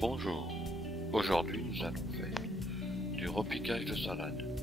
Bonjour, aujourd'hui nous allons faire du repiquage de salade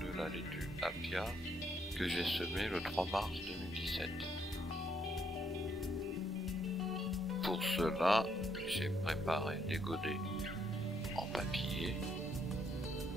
de la laitue Apia que j'ai semé le 3 mars 2017. Pour cela, j'ai préparé des godets en papier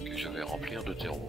que je vais remplir de terreau.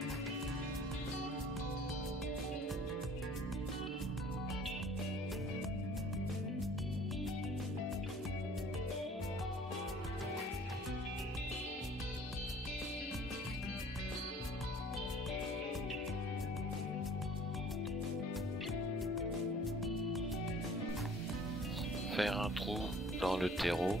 Faire un trou dans le terreau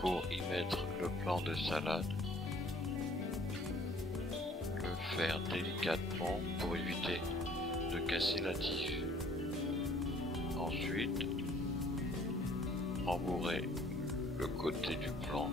pour y mettre le plan de salade. Le faire délicatement pour éviter de casser la tige. Ensuite, rembourrer le côté du plan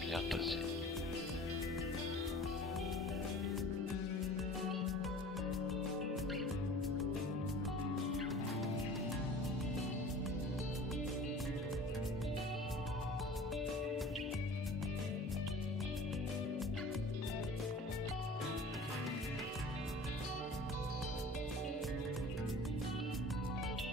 bien tassé.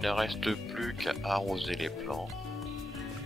Il ne reste plus qu'à arroser les plants,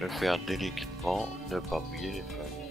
le faire délicatement, ne pas mouiller les feuilles.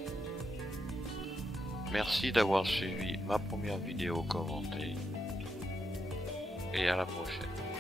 Merci d'avoir suivi ma première vidéo commentée et à la prochaine.